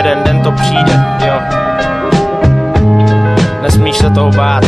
jeden den to přijde, jo. Nesmíš se toho bát.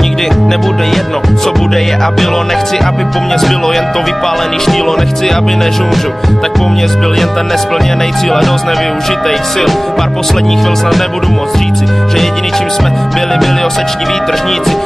Nikdy nebude jedno, co bude je a bylo. Nechci, aby po mně zbylo jen to vypálený štýlo. Nechci, aby nežumřu, tak po mně zbyl jen ten nesplněný cíl dost nevyužitých sil. Pár posledních chvil snad nebudu moc říci, že jediný čím jsme byli, byli oseční výtržníci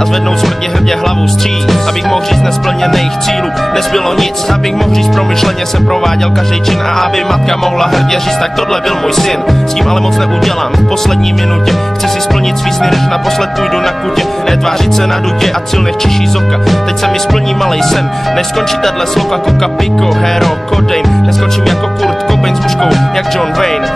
a zvednout smrtně hrdě hlavu stří Abych mohl říct nesplněných cílů, nezbylo nic Abych mohl říct promyšleně jsem prováděl každý čin A aby matka mohla hrdě říct, tak tohle byl můj syn. S tím ale moc neudělám. V poslední minutě Chci si splnit svý sny, než naposled půjdu na kutě. Netvářit se na dutě a cíl nechčiší zoka Teď se mi splní malej sen, než skončí tahle sloka Coca Pico, Hero, Codain Neskončím jako Kurt Cobain s muškou, jak John Wayne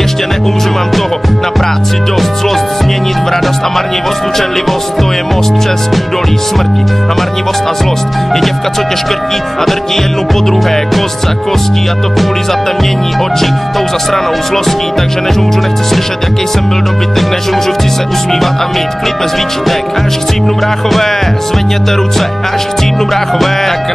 ještě neumřu, mám toho na práci dost. Zlost změnit v radost a marnivost, učenlivost To je most přes údolí smrti. A marnivost a zlost Je děvka, co tě škrtí a drtí jednu po druhé. Kost za kostí a to kvůli zatemnění očí Tou zasranou zlostí, takže než umřu, nechci slyšet, jaký jsem byl dobytek. Než umřu, chci se usmívat a mít klid bez výčitek. Až chcípnu bráchové, zvedněte ruce. Až chcípnu bráchové, tak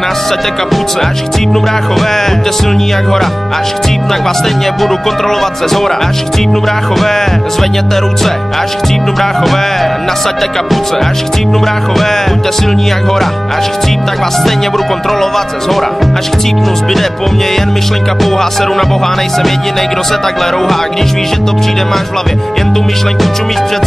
nasaďte kapuce. Až chcípnu bráchové, buďte silní jak hora. Až chcípnu, tak vás stejně budu kontrolovat ze zhora Až chcípnu bráchové, zvedněte ruce. Až chcípnu bráchové, nasaďte kapuce Až chcípnu bráchové, buďte silní jak hora. Až chcíp, tak vás stejně budu kontrolovat ze zhora. Až chcípnu, zbyde po mně jen myšlenka pouhá Seru na boha, nejsem jediný, kdo se takhle rouhá. Když víš, že to přijde, máš v hlavě Jen tu myšlenku čumíš před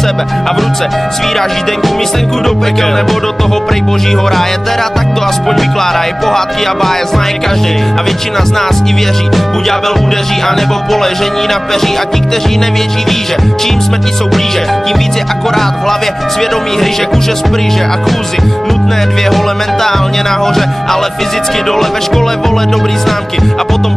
sebe a v ruce svíráš jídenku, místenku do pekel Nebo do toho prej božího ráje Teda tak to aspoň vykládají pohádky a báje Znají každý a většina z nás i věří. Buď ďábel udeří, anebo poležení na peří. A ti, kteří nevěří, ví, že čím smrti jsou blíže Tím víc je akorát v hlavě svědomí hryže Kuže z pryže a kůzy. Nutné dvě hole mentálně nahoře Ale fyzicky dole. Ve škole vole dobrý známky A potom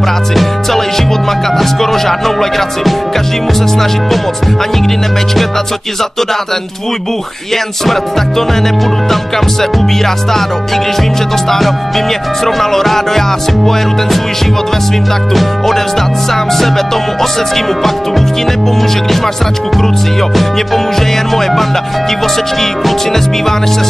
práci. Celý život makat a skoro žádnou legraci. Každý mu se snažit pomoct a nikdy nebečket A co ti za to dá ten tvůj bůh? Jen smrt, tak to ne, nebudu tam, kam se ubírá stádo. I když vím, že to stádo by mě srovnalo rádo. Já si pojedu ten svůj život ve svým taktu. Odevzdat sám sebe tomu oseckému paktu. Bůh ti nepomůže, když máš sračku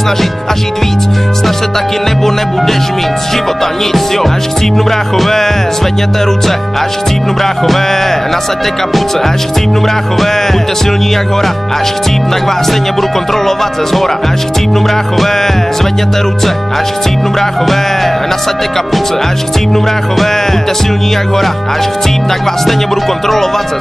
snažit a žít víc. Snaž se taky nebo nebudeš mít z života nic, jo. Až chcípnu bráchové, zvedněte ruce. Až chcípnu bráchové, nasaďte kapuce. Až chcípnu bráchové, buďte silní jak hora. Až chcíp, tak vás stejně budu kontrolovat ze zhora. Až chcípnu bráchové, zvedněte ruce. Až chcípnu bráchové, nasaďte kapuce. Až chcípnu bráchové, buďte silní jak hora. Až chcíp, tak vás stejně budu kontrolovat ze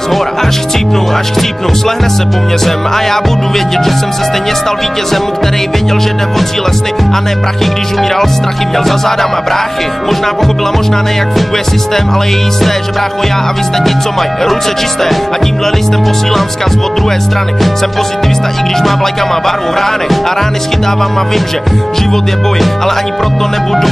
zhora. Až chcípnu, až chcípnu, slehne se po mně zem A já budu vědět, že jsem se stejně stal vítězem Který věděl, že jde o cíle sny a ne prachy Když umíral strachy, měl za zádama bráchy. Možná pochopila, možná ne, jak funguje systém Ale je jisté, že brácho já a vy jste ti, co mají ruce čisté. A tímhle listem posílám vzkaz od druhé strany. Jsem pozitivista, i když má vlajka má barvu rány. A rány schytávám a vím, že život je boj Ale ani proto nebudu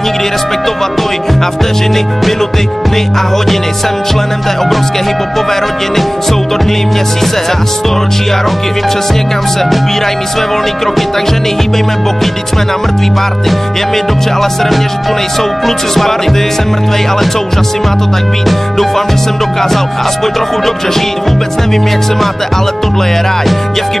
nikdy respektovat toj. A vteřiny, minuty, dny a hodiny. Jsem členem té obrovské hiphopové rodiny. Jsou to dny, měsíce a storočí a roky. Vím přesně kam se ubírají mi své volné kroky Takže nehýbejme boky, teď jsme na mrtvý party. Je mi dobře, ale sere mě, že tu nejsou kluci z party. Jsem mrtvej, ale co už asi má to tak být. Doufám, že jsem dokázal aspoň trochu dobře žít. Vůbec nevím, jak se máte, ale tohle je ráj. Děvky,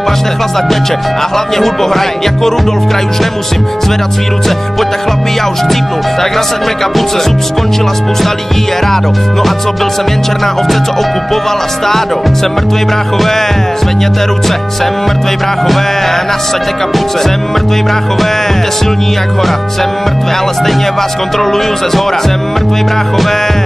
pařte, chlasta teče a hlavně hudbo hraj. Jako Rudolf kraj už nemusím zvedat svý ruce. Pojďte chlapi, já už chcípnu, tak nasaďme kapuce. Sub skončila, spousta lidí je rádo. No a co, byl jsem jen černá ovce, co okupovala stádo. Jsem mrtvej bráchové, zvedněte ruce. Jsem mrtvej bráchové, nasaďte kapuce. Jsem mrtvej bráchové, buďte silní jak hora. Jsem mrtvej, ale stejně vás kontroluju ze zhora. Jsem mrtvej bráchové,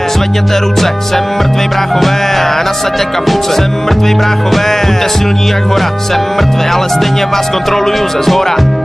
zvedněte ruce. Jsem mrtvej bráchové, nasaďte kapuce. Jsem mrtvej bráchové, buďte silní jak hora. Jsem mrtvej, ale stejně vás kontroluju ze zhora